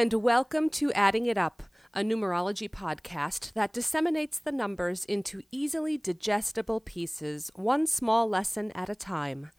and welcome to Adding It Up, a numerology podcast that disseminates the numbers into easily digestible pieces, one small lesson at a time.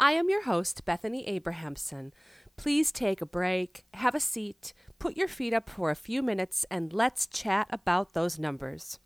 I am your host, Bethany Abrahamson. Please take a break, have a seat, put your feet up for a few minutes, and let's chat about those numbers.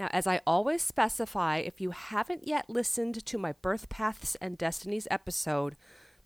Now, as I always specify, if you haven't yet listened to my Birth Paths and Destinies episode,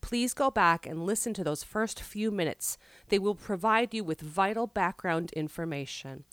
please go back and listen to those first few minutes. They will provide you with vital background information.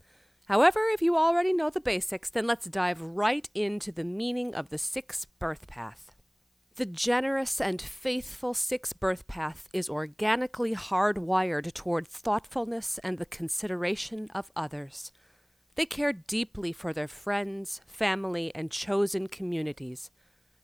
However, if you already know the basics, then let's dive right into the meaning of the sixth birth path. The generous and faithful sixth birth path is organically hardwired toward thoughtfulness and the consideration of others. They care deeply for their friends, family, and chosen communities.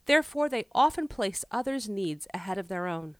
Therefore, they often place others' needs ahead of their own.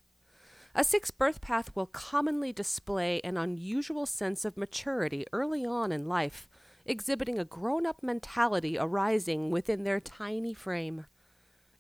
A sixth birth path will commonly display an unusual sense of maturity early on in life, exhibiting a grown up mentality arising within their tiny frame.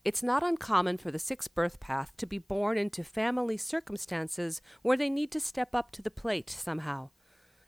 It's not uncommon for the sixth birth path to be born into family circumstances where they need to step up to the plate somehow.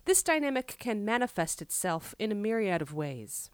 This dynamic can manifest itself in a myriad of ways.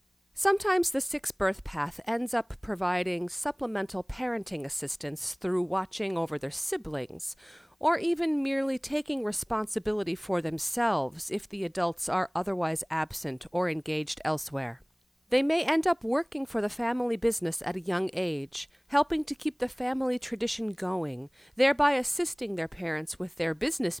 Sometimes the sixth birth path ends up providing supplemental parenting assistance through watching over their siblings, or even merely taking responsibility for themselves if the adults are otherwise absent or engaged elsewhere. They may end up working for the family business at a young age, helping to keep the family tradition going, thereby assisting their parents with their business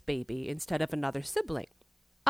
baby instead of another sibling.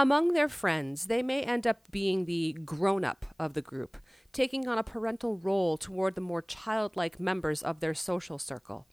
Among their friends, they may end up being the grown up of the group, taking on a parental role toward the more childlike members of their social circle.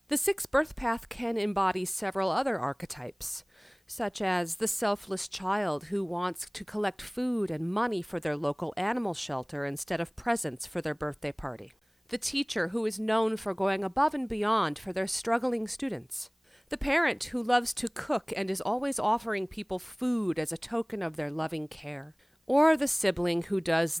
The sixth birth path can embody several other archetypes, such as the selfless child who wants to collect food and money for their local animal shelter instead of presents for their birthday party, the teacher who is known for going above and beyond for their struggling students the parent who loves to cook and is always offering people food as a token of their loving care. Or the sibling who does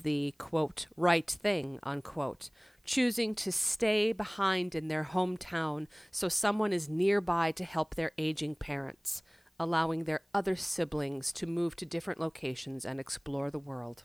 the, quote, right thing, unquote, choosing to stay behind in their hometown so someone is nearby to help their aging parents, allowing their other siblings to move to different locations and explore the world.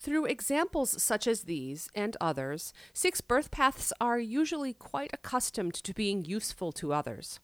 Through examples such as these and others, six birth paths are usually quite accustomed to being useful to others.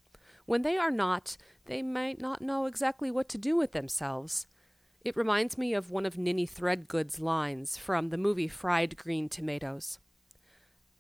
When they are not, they might not know exactly what to do with themselves. It reminds me of one of Ninny Threadgoode's lines from the movie Fried Green Tomatoes.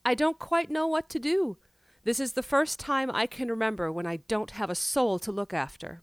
I don't quite know what to do. This is the first time I can remember when I don't have a soul to look after.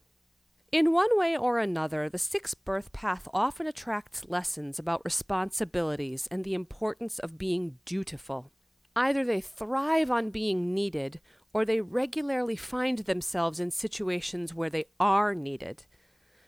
In one way or another, the sixth birth path often attracts lessons about responsibilities and the importance of being dutiful. Either they thrive on being needed, or they regularly find themselves in situations where they are needed.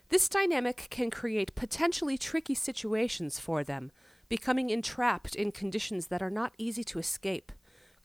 This dynamic can create potentially tricky situations for them, becoming entrapped in conditions that are not easy to escape,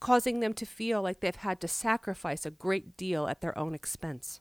causing them to feel like they've had to sacrifice a great deal at their own expense.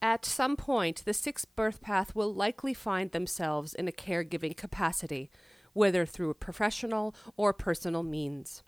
At some point, the sixth birth path will likely find themselves in a caregiving capacity, whether through professional or personal means.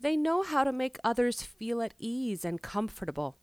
They know how to make others feel at ease and comfortable.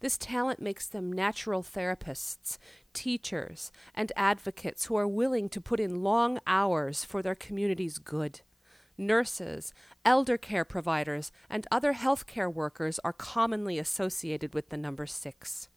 This talent makes them natural therapists, teachers, and advocates who are willing to put in long hours for their community's good. Nurses, elder care providers, and other healthcare workers are commonly associated with the number six.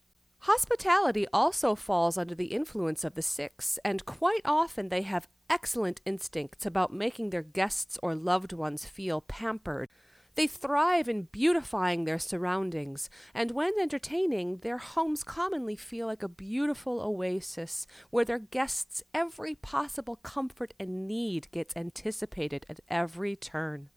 Hospitality also falls under the influence of the six, and quite often they have excellent instincts about making their guests or loved ones feel pampered they thrive in beautifying their surroundings, and when entertaining, their homes commonly feel like a beautiful oasis where their guests' every possible comfort and need gets anticipated at every turn.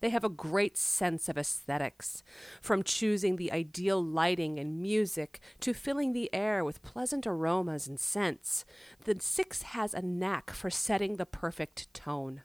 They have a great sense of aesthetics, from choosing the ideal lighting and music to filling the air with pleasant aromas and scents. The six has a knack for setting the perfect tone.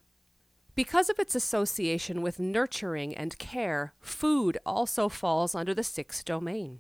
Because of its association with nurturing and care, food also falls under the sixth domain.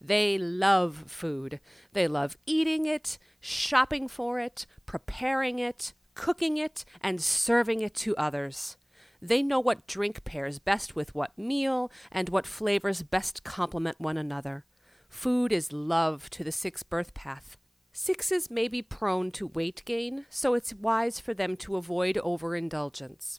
They love food. They love eating it, shopping for it, preparing it, cooking it, and serving it to others. They know what drink pairs best with what meal and what flavors best complement one another. Food is love to the sixth birth path. Sixes may be prone to weight gain, so it's wise for them to avoid overindulgence.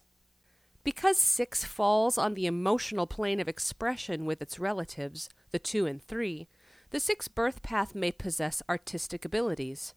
Because six falls on the emotional plane of expression with its relatives, the two and three, the six birth path may possess artistic abilities.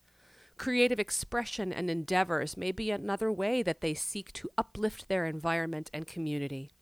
Creative expression and endeavors may be another way that they seek to uplift their environment and community.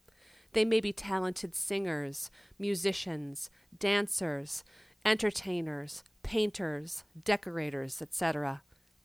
They may be talented singers, musicians, dancers, entertainers, painters, decorators, etc.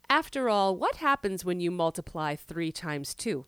After all, what happens when you multiply 3 times 2?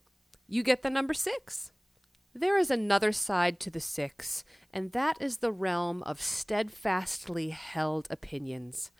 You get the number 6. There is another side to the six, and that is the realm of steadfastly held opinions.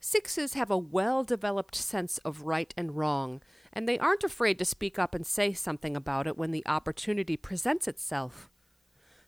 Sixes have a well developed sense of right and wrong, and they aren't afraid to speak up and say something about it when the opportunity presents itself.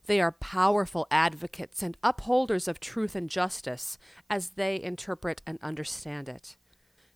They are powerful advocates and upholders of truth and justice as they interpret and understand it.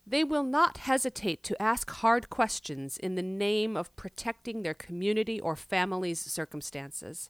They will not hesitate to ask hard questions in the name of protecting their community or family's circumstances.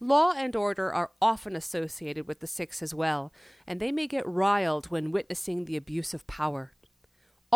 Law and order are often associated with the six as well, and they may get riled when witnessing the abuse of power.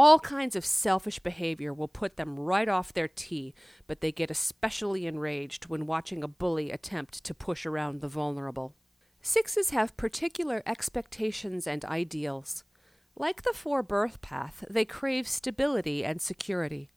All kinds of selfish behavior will put them right off their tee, but they get especially enraged when watching a bully attempt to push around the vulnerable. Sixes have particular expectations and ideals. Like the four birth path, they crave stability and security.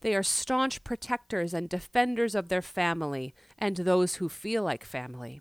They are staunch protectors and defenders of their family and those who feel like family.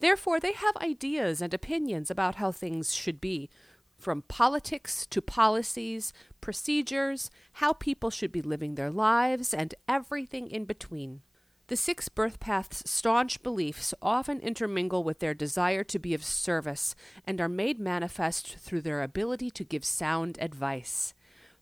Therefore, they have ideas and opinions about how things should be, from politics to policies, procedures, how people should be living their lives, and everything in between. The six birth path's staunch beliefs often intermingle with their desire to be of service and are made manifest through their ability to give sound advice.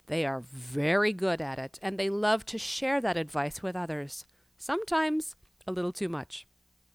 They are very good at it, and they love to share that advice with others, sometimes a little too much.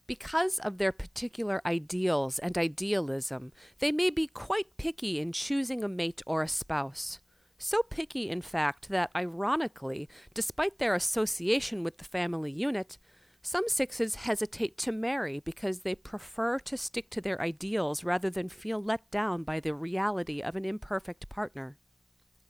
Because of their particular ideals and idealism, they may be quite picky in choosing a mate or a spouse. So picky, in fact, that ironically, despite their association with the family unit, some sixes hesitate to marry because they prefer to stick to their ideals rather than feel let down by the reality of an imperfect partner.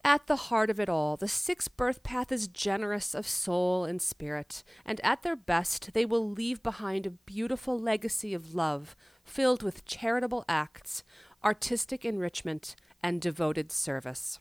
At the heart of it all, the sixth birth path is generous of soul and spirit, and at their best, they will leave behind a beautiful legacy of love filled with charitable acts, artistic enrichment, and devoted service.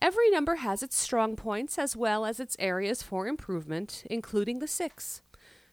Every number has its strong points as well as its areas for improvement, including the six.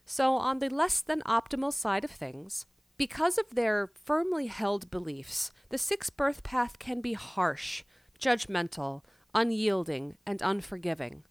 So, on the less than optimal side of things, because of their firmly held beliefs, the six birth path can be harsh, judgmental, unyielding, and unforgiving.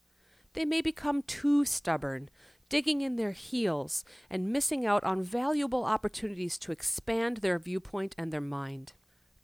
They may become too stubborn, digging in their heels and missing out on valuable opportunities to expand their viewpoint and their mind.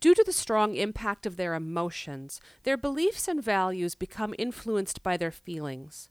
Due to the strong impact of their emotions, their beliefs and values become influenced by their feelings.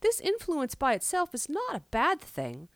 This influence by itself is not a bad thing.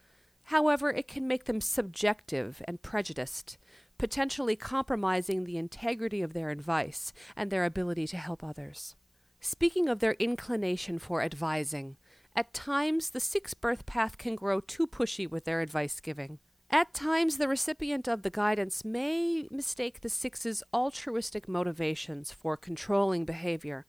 However, it can make them subjective and prejudiced, potentially compromising the integrity of their advice and their ability to help others. Speaking of their inclination for advising, at times the six birth path can grow too pushy with their advice giving. At times, the recipient of the guidance may mistake the six's altruistic motivations for controlling behavior,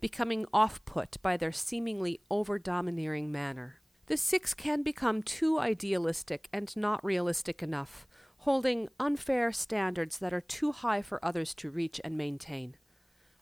becoming off put by their seemingly over domineering manner. The six can become too idealistic and not realistic enough, holding unfair standards that are too high for others to reach and maintain.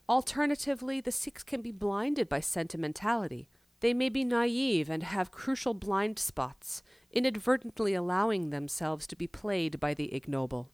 Alternatively, the six can be blinded by sentimentality. They may be naive and have crucial blind spots, inadvertently allowing themselves to be played by the ignoble.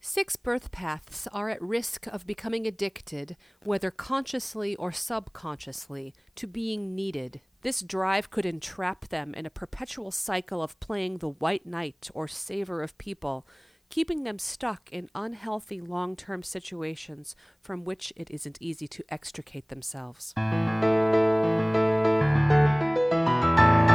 Six birth paths are at risk of becoming addicted, whether consciously or subconsciously, to being needed. This drive could entrap them in a perpetual cycle of playing the white knight or saver of people, keeping them stuck in unhealthy long term situations from which it isn't easy to extricate themselves.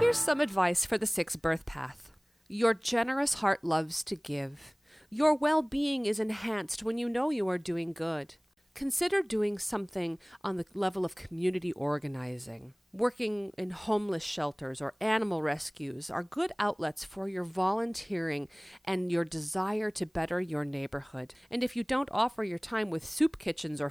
Here's some advice for the six birth path. Your generous heart loves to give. Your well being is enhanced when you know you are doing good. Consider doing something on the level of community organizing. Working in homeless shelters or animal rescues are good outlets for your volunteering and your desire to better your neighborhood. And if you don't offer your time with soup kitchens or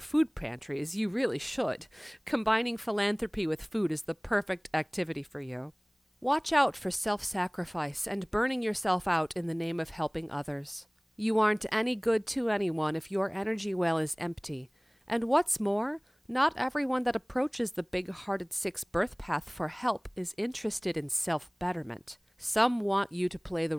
food pantries, you really should. Combining philanthropy with food is the perfect activity for you. Watch out for self sacrifice and burning yourself out in the name of helping others. You aren't any good to anyone if your energy well is empty. And what's more, not everyone that approaches the big hearted six birth path for help is interested in self betterment. Some want you to play the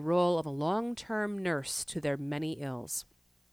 role of a long term nurse to their many ills.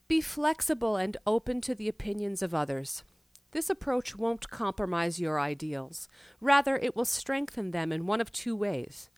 Be flexible and open to the opinions of others. This approach won't compromise your ideals. Rather, it will strengthen them in one of two ways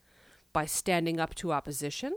by standing up to opposition,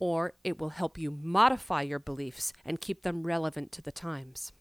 or it will help you modify your beliefs and keep them relevant to the times.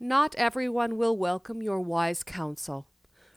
Not everyone will welcome your wise counsel.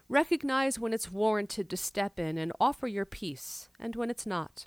Recognize when it's warranted to step in and offer your piece, and when it's not.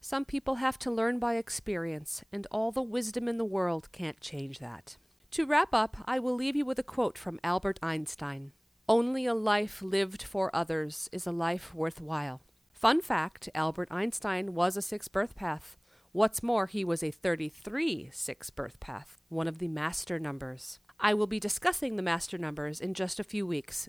Some people have to learn by experience, and all the wisdom in the world can't change that. To wrap up, I will leave you with a quote from Albert Einstein Only a life lived for others is a life worthwhile. Fun fact Albert Einstein was a six birth path. What's more, he was a 33 six birth path, one of the master numbers. I will be discussing the master numbers in just a few weeks,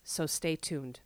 so stay tuned.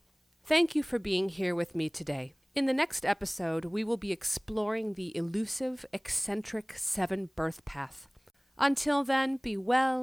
Thank you for being here with me today. In the next episode, we will be exploring the elusive, eccentric seven birth path. Until then, be well,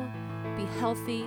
be healthy,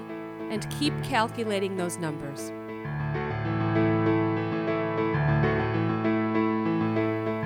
and keep calculating those numbers.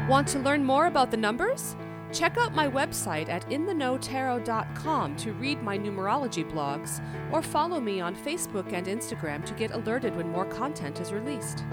Want to learn more about the numbers? Check out my website at intheknowtarot.com to read my numerology blogs, or follow me on Facebook and Instagram to get alerted when more content is released.